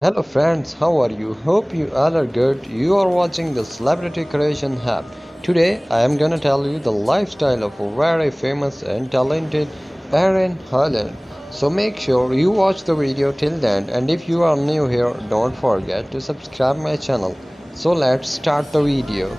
Hello friends, how are you? Hope you all are good. You are watching the Celebrity Creation Hub. Today I am gonna tell you the lifestyle of a very famous and talented Erin Holland. So make sure you watch the video till then and if you are new here don't forget to subscribe my channel. So let's start the video.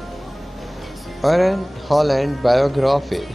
Erin Holland biography.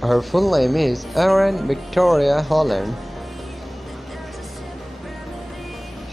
Her full name is Erin Victoria Holland.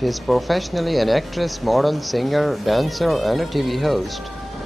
She is professionally an actress, model, singer, dancer, and a TV host.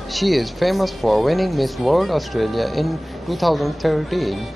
She is famous for winning Miss World Australia in 2013.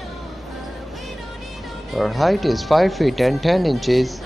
Her height is 5 feet and 10 inches.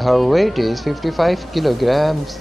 Her weight is 55 kilograms.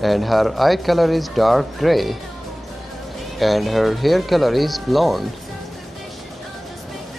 And her eye color is dark gray. And her hair color is blonde.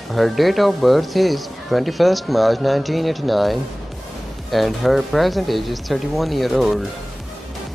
Her date of birth is 21st March 1989 and her present age is 31 year old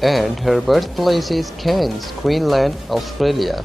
and her birthplace is Cairns, Queensland, Australia.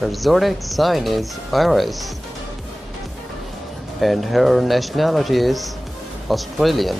Her zodiac sign is Aries and her nationality is Australian.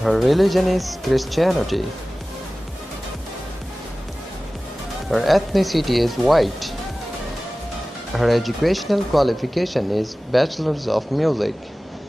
Her religion is Christianity. Her ethnicity is white. Her educational qualification is Bachelor's of Music.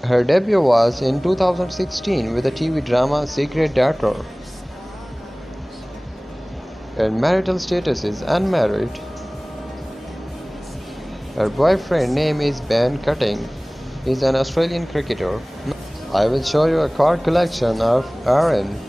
Her debut was in 2016 with the TV drama Secret Daughter. Her marital status is unmarried. Her boyfriend name is Ben Cutting. He is an Australian cricketer. I will show you a card collection of Erin.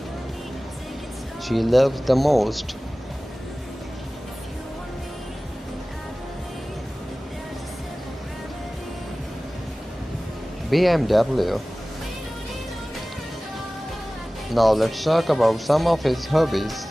She loves the most. BMW. Now let's talk about some of his hobbies.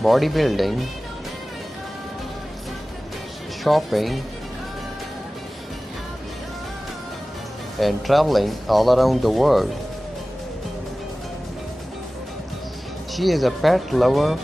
Bodybuilding, shopping, and traveling all around the world. She is a pet lover.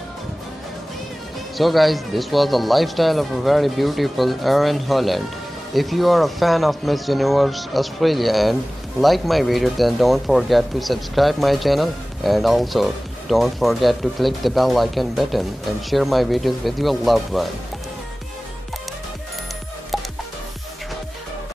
So guys, this was the lifestyle of a very beautiful Erin Holland. If you are a fan of Miss Universe Australia and like my video then don't forget to subscribe my channel and also don't forget to click the bell icon button and share my videos with your loved one.